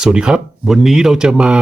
สวัสดีครับ วันนี้เราจะมา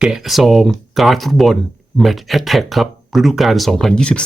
แกะซองการ์ดฟุตบอล Match Attack ครับฤดูกาล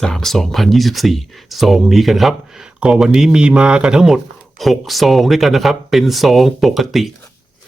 2023-2024 ซองนี้กันครับ ก็วันนี้มีมากันทั้งหมด 6 ซองด้วยกันนะครับ เป็นซองปกติ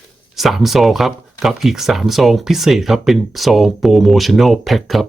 3 ซองครับ กับอีก 3 ซองพิเศษครับ เป็นซองโปรโมชั่น a ลแพ็คครับ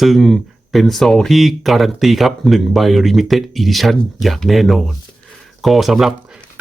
ซึ่งเป็นซองที่การันตีครับ1ใบ Limited Edition อย่างแน่นอน ก็สำหรับ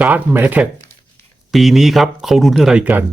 การ์ดแมทแท็ก ปีนี้ครับเขารุ้นอะไรกัน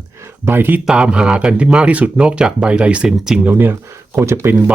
ใบที่ตามหากันที่มากที่สุดนอกจากใบลายเซ็นจริงแล้วเนี่ย ก็จะเป็นใบ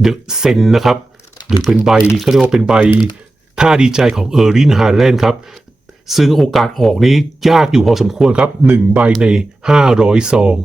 เดอะเซนนะครับ หรือเป็นใบก็เรียกว่าเป็นใบท่าดีใจของเออร์ลินฮาร์แลนด์ครับซึ่งโอกาสออกนี้ยากอยู่พอสมควรครับ 1 ใบใน 500ซอง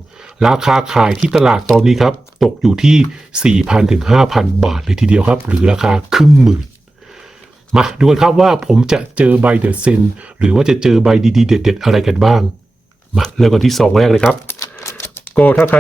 ราคาขายที่ตลาดตอนนี้ครับ ตกอยู่ที่ 4,000ถึง5,000 บาทเลยทีเดียวครับ หรือราคาครึ่งหมื่น มาดูกันครับว่าผมจะเจอใบเดอะเซนหรือว่าจะเจอใบดีๆเด็ด ๆ อะไรกันบ้าง มาเริ่มกันที่ซองแรกเลยครับ ก็ถ้าใคร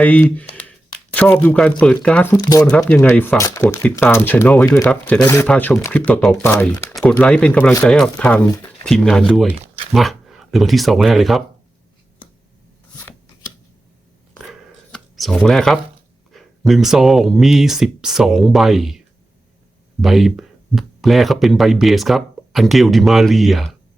ชอบดูการเปิดการ์ดฟุตบอลครับ ยังไงฝากกดติดตามช anel ให้ด้วยครับ จะได้ไม่พลาดชมคลิปต่อ ๆ ไป กดไลค์เป็นกำลังใจให้กับทางทีมงานด้วย มาเริ่มกันที่ซองแรกเลยครับซองแรกครับหนึ่งซองมีสิบสองใบ ใบ แรกครับเป็นใบเบสครับ อันเกลดิมาเรีย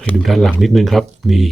ให้ดูด้านหลังนิดนึงครับ นี่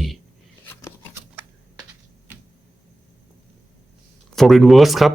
ฟอร์เรนเวิร์สครับ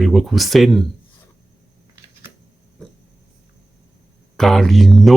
ริเวอร์คูเซนการิโน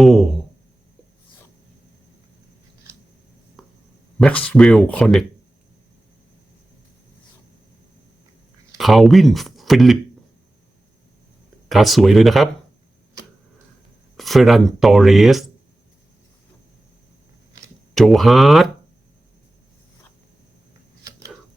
แม็กซ์เวลล์คอนเนตคาวิน ฟิลิป การดสวยเลยนะครับเฟรันตอเรสโจฮาร์ด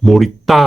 โมริต้า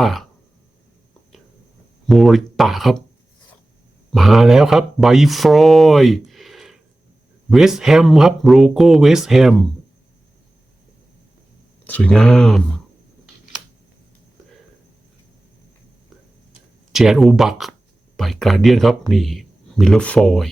โมริตาครับ มาแล้วครับไบฟรอยเวสแฮมครับโลโก้เวสแฮมสวยงามแจนโอบัก ใบการเดียนครับ นี่มิลเลอร์ฟอย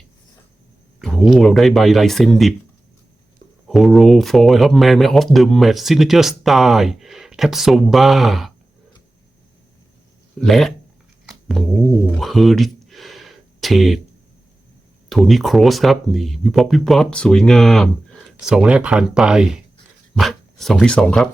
โอ้โหเราได้ใบลายเซนดิบโฮโรฟอยครับแมนแมนออฟเดอะแมตช์ซิกเนเจอร์สไตล์แทปโซบาและโอ้เฮอริเทดโทนี่โครสครับ นี่วิบวับวิบวับสวยงามสองแรกผ่านไป มาสองที่สองครับ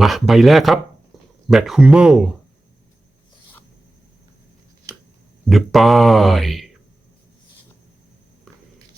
มาใบแรกครับแมตฮุมเมลเดปาย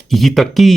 อิฮิตากิ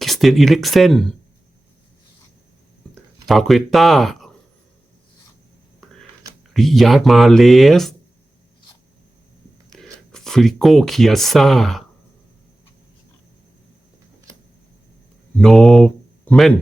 คริสเตียนอิเล็กเซนปาเกตาริยาร์ดมาเลสฟิลิโกเคียซาโนแมน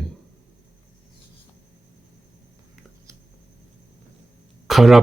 คารา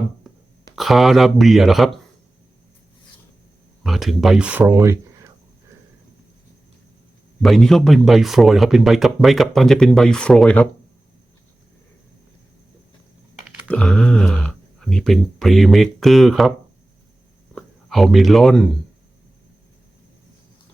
คาราเบียนะครับ มาถึงใบฟรอยใบนี้ก็เป็นใบฟรอยครับ เป็นใบกับใบกับตันจะเป็นใบฟรอยครับอ่าอันนี้เป็นเพลย์เม k เกอร์ครับ เอาเมลอน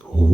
โอ้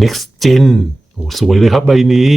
next gen โอ้สวยเลยครับใบนี้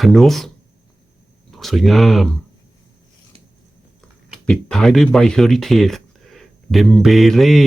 คานุฟสวยงาม ปิดท้ายด้วยใบเฮอริเทจเดมเบเล่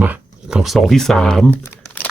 มาต่อสองที่สาม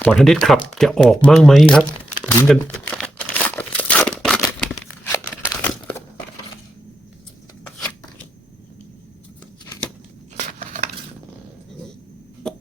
บอลทันเดสครับ จะออกมั่งไหมครับลุ้นกัน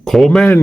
โคแมน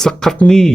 สกัตนี่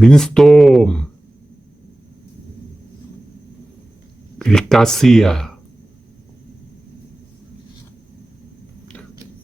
ลินสโตมริกาเซีย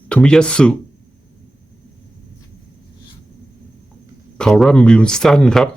ทุมิยาสุคารัมวิลสันครับ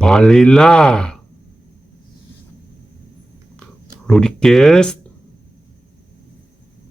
บาเลล่าโรดิเกส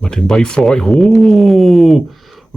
มาถึงใบฟอยโอ้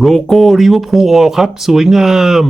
โลโก้ลิเวอร์พูลออกครับ สวยงาม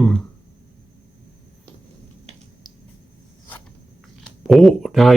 โอ้ได้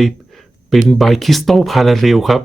เป็นใบคริสตัลพาราเรลครับ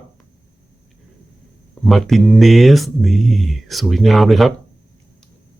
มาร์ตินเนส นี่ สวยงามเลยครับ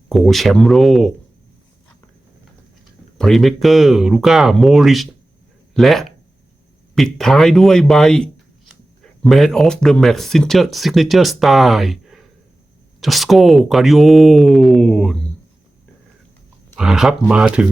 โกแชมป์โลกพรีเมเกอร์ลูก้าโมริช และปิดท้ายด้วยใบ Man of the Match Signature, Signature Style จอสโกกาดิโอนมาครับมาถึง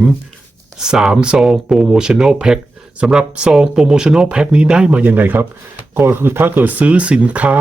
3 ซองโปรโมชั่น a ลแพ็คสำหรับซองโปรโมชั่น a ลแพ็คนี้ได้มายังไงครับ ก็คือถ้าเกิดซื้อสินค้า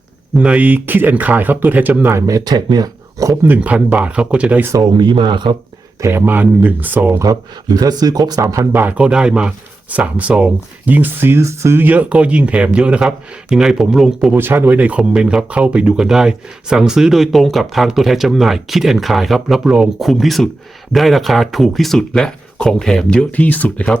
ในคิดแอนคายครับ ตัวแทนจำหน่ายแมทแท็กเนี่ยครบ 1,000 บาทครับ ก็จะได้ซองนี้มาครับ แถมมา1ซองครับ หรือถ้าซื้อครบ 3,000 บาทก็ได้มา 3 ซอง ยิ่งซื้อซื้อเยอะก็ยิ่งแถมเยอะนะครับ ยังไงผมลงโปรโมชั่นไว้ในคอมเมนต์ครับ เข้าไปดูกันได้ สั่งซื้อโดยตรงกับทางตัวแทนจำหน่ายคิดแอนคายครับ รับรองคุ้มที่สุด ได้ราคาถูกที่สุดและของแถมเยอะที่สุดนะครับ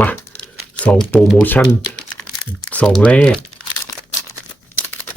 มาสองโปรโมชั่นสองแรก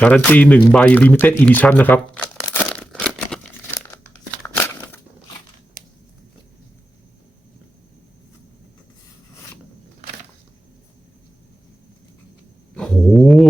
การันตีหนึ่งใบ Limited Edition นะครับ โอ้โ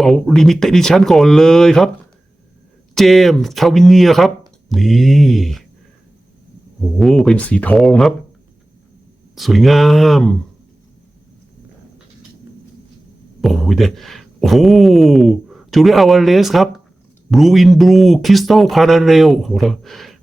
ห เอา Limited Edition ก่อนเลยครับ เจมส์ชาวิเนียครับ นี่โอ้เป็นสีทองครับ สวยงาม โอ้ยเด็โอ้จูเลียอาวาเลสครับบลูอินบลูคริสตัลพาราเรลโอ้โห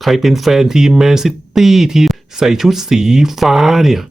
ใครเป็นแฟนทีมแมนซิตี้ทีมใส่ชุดสีฟ้าเนี่ย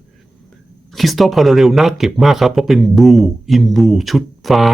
คริสตัลพาราเรลน่าเก็บมากครับ เพราะเป็นบลูอินบลูชุดฟ้า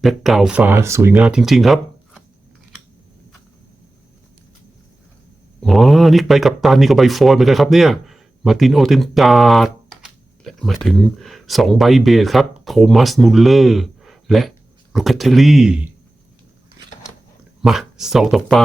แบ็กกราวฟ้าสวยงามจริง ๆ ครับอ๋อนี่ไปกับตันนี่ก็ใบฟอยเหมือนกันครับเนี่ย มาตินโอเทนตาร์ดมาถึงสองใบเบสครับ โทมัสมุลเลอร์ และลูคัตเทลลี่ มาสองต่อไป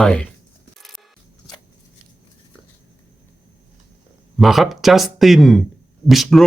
มาครับ จัสติน บิชโร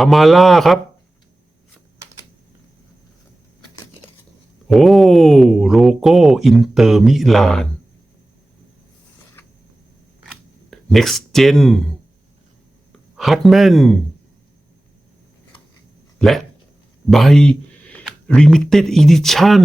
ามาล่าครับ โอ้โลโก้อินเตอร์มิลาน next gen h a r t m a n และใบ limited edition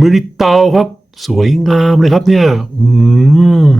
มิริตาครับ สวยงามเลยครับเนี่ยม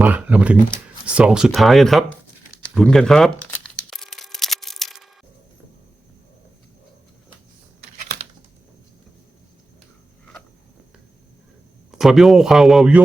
มา เรามาถึงสองสุดท้ายกันครับ ลุ้นกันครับ ฟาบิโอ คาวาวิโอ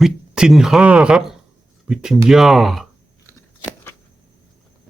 วิทินห้าครับ วิทินยา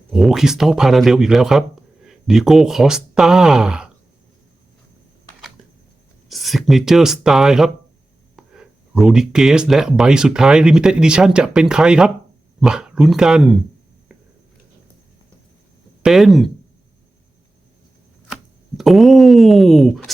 โอ้คริสตัลพาราเรลอีกแล้วครับดิโก้คอสตา ซิกเนเจอร์สไตล์ครับโรดิเกสและใบสุดท้าย Limited Edition จะเป็นใครครับ มาลุ้นกัน เป็น โอ้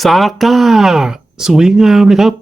ซาก้า สวยงามเลยครับ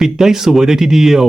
ปิดได้สวยเลยทีเดียว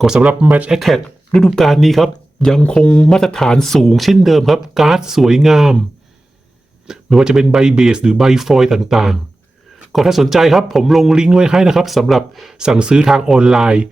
ก็สำหรับ Match a t t a c ฤดูกาลนี้ครับ ยังคงมาตรฐานสูงเช่นเดิมครับ การ์ดสวยงาม ไม่ว่าจะเป็นใบเบสหรือใบฟอยต่างๆ ก็ถ้าสนใจครับ ผมลงลิงก์ไว้ให้นะครับสำหรับสั่งซื้อทางออนไลน์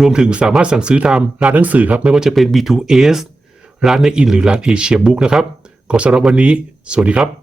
รวมถึงสามารถสั่งซื้อตามร้านหนังสือครับ ไม่ว่าจะเป็น B2S ร้านในอินหรือร้านเอเชียบุ๊กนะครับก็สำหรับวันนี้ สวัสดีครับ